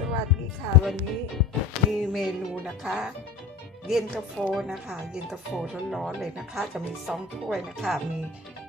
สวัสดีค่ะวันนี้มีเมนูนะคะ เย็นตาโฟนะคะ เย็นตาโฟร้อนๆเลยนะคะ จะมีสองถ้วยนะคะ มี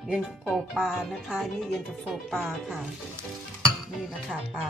เย็นตาโฟปลานะคะ นี่เย็นตาโฟปลาค่ะ นี่นะคะปลา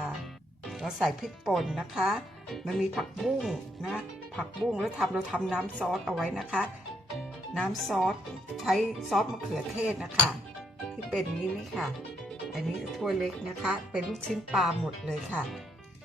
เราใส่พริกป่นนะคะ มันมีผักบุ้งนะ ผักบุ้งแล้วทำเราทำน้ำซอสเอาไว้นะคะ น้ำซอสใช้ซอสมะเขือเทศนะคะ ที่เป็นนี้นี่ค่ะ อันนี้ถ้วยเล็กนะคะ เป็นลูกชิ้นปลาหมดเลยค่ะ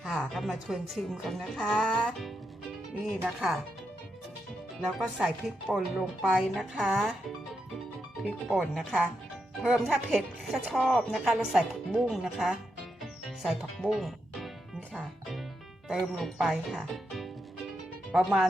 ค่ะ ก็มาชวนชิมกันนะคะ นี่นะคะแล้วก็ใส่พริกป่นลงไปนะคะพริกป่นนะคะ เพิ่มถ้าเผ็ดก็ชอบนะคะ เราใส่ผักบุ้งนะคะ ใส่ผักบุ้งนี่ค่ะ เติมลงไปค่ะ ประมาณ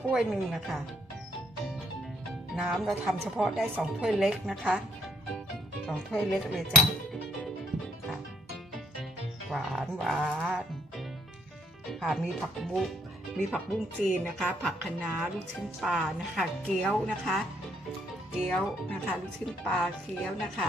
ถ้วยหนึ่งนะคะ น้ำเราทำเฉพาะได้สองถ้วยเล็กนะคะสองถ้วยเล็กเลยจ้ะค่ะหวานหวาน ค่ะ มีผักบุ้งมีผักบุ้งจีนนะคะ ผักคะน้าลูกชิ้นปลานะคะ เกี๊ยวนะคะ เกี๊ยวนะคะ ลูกชิ้นปลาเกี๊ยวนะคะ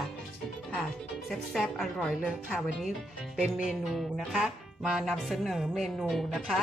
ค่ะแซ่บๆอร่อยเลยค่ะ วันนี้เป็นเมนูนะคะ มานำเสนอเมนูนะคะ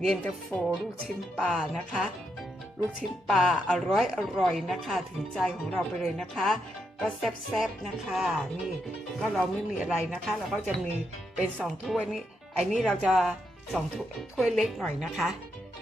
เย็นตาโฟลูกชิ้นปลานะคะ ลูกชิ้นปลาอร่อยอร่อยนะคะ ถึงใจของเราไปเลยนะคะ ก็แซ่บๆนะคะ นี่ก็เราไม่มีอะไรนะคะ เราก็จะมีเป็นสองถ้วยนี่ไอ้นี่เราจะ สองถ้วยเล็กหน่อยนะคะ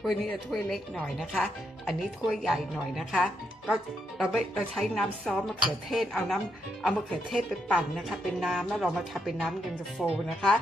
ถ้วยนี้จะถ้วยเล็กหน่อยนะคะ อันนี้ถ้วยใหญ่หน่อยนะคะ ก็เราไม่เราใช้น้ำซอสมะเขือเทศ เอาน้ำเอามะเขือเทศไปปั่นนะคะ เป็นน้ำแล้วเรามาทำเป็นน้ำเย็นตาโฟนะคะ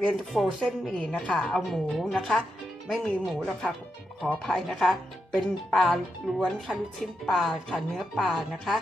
เย็นตาโฟเส้นหมี่นะคะ เอาหมูนะคะ ไม่มีหมูแล้วค่ะขออภัยนะคะ เป็นปลาล้วนค่ะลูกชิ้นปลาค่ะเนื้อปลานะคะ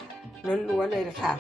ล้วนๆเลยนะคะ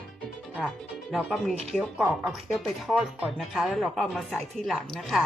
ค่ะ เราก็มีเกี๊ยวกรอบเอาเกี๊ยวไปทอดก่อนนะคะ แล้วเราก็เอามาใส่ที่หลังนะคะ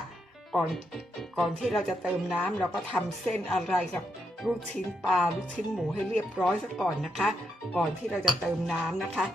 ก่อนก่อนที่เราจะเติมน้ำเราก็ทำเส้นอะไรกับลูกชิ้นปลาลูกชิ้นหมูให้เรียบร้อยซะก่อนนะคะ ก่อนที่เราจะเติมน้ำนะคะ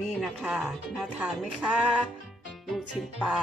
นี่นะคะน่าทานไหมคะลูกชิ้นปลา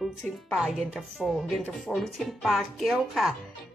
ลูกชิ้นปลาเย็นตาโฟเย็นตาโฟลูกชิ้นปลาเกี๊ยวค่ะ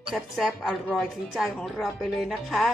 แซ่บๆอร่อยถึงใจของเราไปเลยนะคะ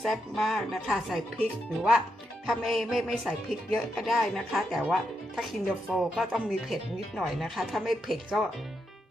แซ่บมากนะคะใส่พริกหรือว่าถ้าไม่ไม่ไม่ใส่พริกเยอะก็ได้นะคะ แต่ว่าถ้าคินเดอร์โฟก็ต้องมีเผ็ดนิดหน่อยนะคะ ถ้าไม่เผ็ดก็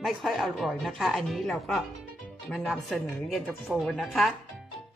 ไม่ค่อยอร่อยนะคะ อันนี้เราก็มานำเสนอเย็นตาโฟนะคะ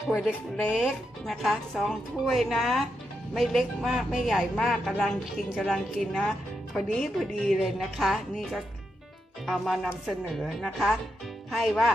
ถ้วยเล็กๆนะคะสองถ้วยนะ ไม่เล็กมากไม่ใหญ่มากกำลังกินกำลังกินนะพอดีพอดีเลยนะคะ นี่ก็เอามานำเสนอนะคะ ให้ว่า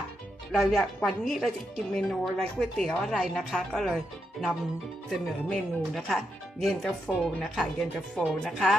เราอยากวันนี้เราจะกินเมนูอะไรก๋วยเตี๋ยวอะไรนะคะ ก็เลยนำเสนอเมนูนะคะ เย็นตาโฟนะคะ เย็นตาโฟนะคะ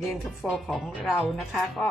เย็นตาโฟของเรานะคะก็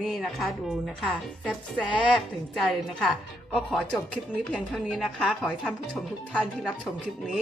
นี่นะคะดูนะคะแซ่บๆถึงใจเลยนะคะ ก็ขอจบคลิปนี้เพียงเท่านี้นะคะ ขอให้ท่านผู้ชมทุกท่านที่รับชมคลิปนี้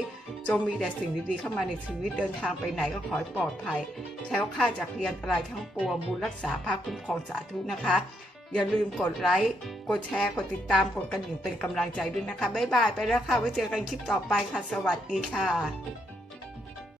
จงมีแต่สิ่งดีๆเข้ามาในชีวิตเดินทางไปไหนก็ขอให้ปลอดภัยแคล้วคลาจากเพียนอะไรทั้งปวงบุญรักษาภาคคุ้มครองสาธุนะคะ อย่าลืมกดไลค์กดแชร์กดติดตามกดกระดิ่งเป็นกำลังใจด้วยนะคะบ๊ายบายไปแล้วค่ะไว้เจอกันคลิปต่อไปค่ะ สวัสดีค่ะ